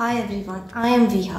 Hi everyone, I am Viha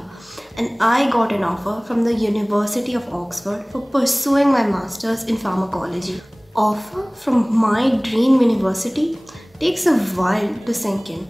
and I got an offer from the University of Oxford for pursuing my masters in pharmacology. Offer from my dream university takes a while to sink in.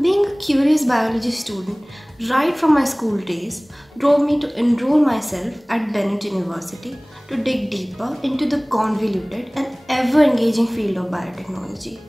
Being a curious biology student right from my school days drove me to enroll myself at Bennett University to dig deeper into the convoluted and ever engaging field of biotechnology.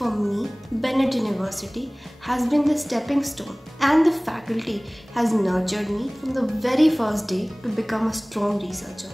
For me, Bennett University has been the stepping stone and the faculty has nurtured me from the very first day to become a strong researcher.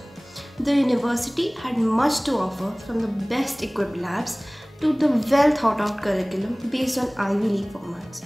The university had much to offer from the best equipped labs to the well thought out curriculum based on Ivy League formats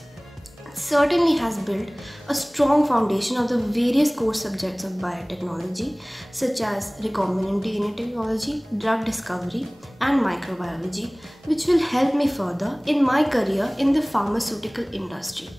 It certainly has built a strong foundation of the various core subjects of biotechnology such as recombinant DNA technology, drug discovery and microbiology which will help me further in my career in the pharmaceutical industry.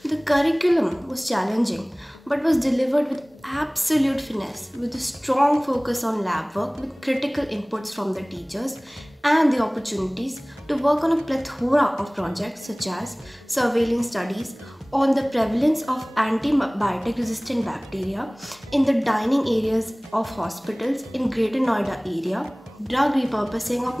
The curriculum was challenging but was delivered with absolute finesse with a strong focus on lab work with critical inputs from the teachers and the opportunities to work on a plethora of projects such as surveilling studies on the prevalence of antibiotic resistant bacteria in the dining areas of hospitals in Greater Noida area, drug repurposing of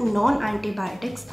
non-antibiotics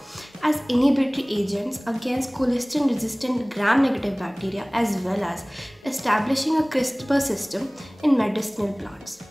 as inhibitory agents against colistin resistant gram-negative bacteria as well as establishing a CRISPR system in medicinal plants.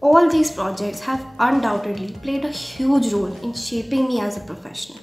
All these projects have undoubtedly played a huge role in shaping me as a professional.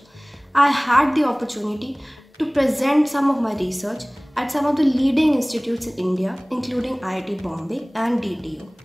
I had the opportunity to present some of my research at some of the leading institutes in India, including IIT Bombay and DTU.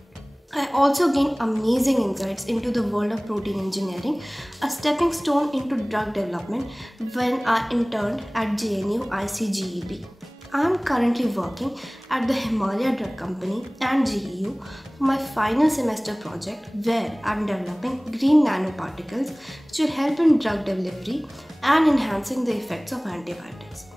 I also gained amazing insights into the world of protein engineering, a stepping stone into drug development when I interned at JNU ICGEB. I am currently working at the Himalaya Drug Company and GEU for my final semester project where I am developing green nanoparticles which will help in drug delivery and enhancing the effects of antibiotics.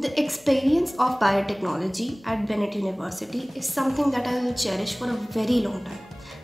The experience of biotechnology at Bennett University is something that I will cherish for a very long time.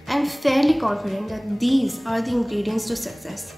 I am fairly confident that these are the ingredients to success.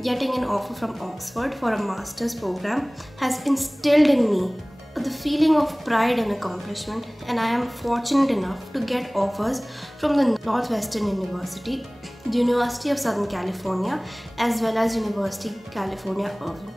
Getting an offer from Oxford for a master's program has instilled in me the feeling of pride and accomplishment and I am fortunate enough to get offers from the Northwestern University, the University of Southern California as well as University California Irvine.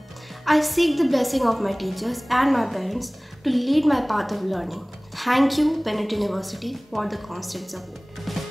I seek the blessing of my teachers and my parents to lead my path of learning. Thank you Bennett University for the constant support.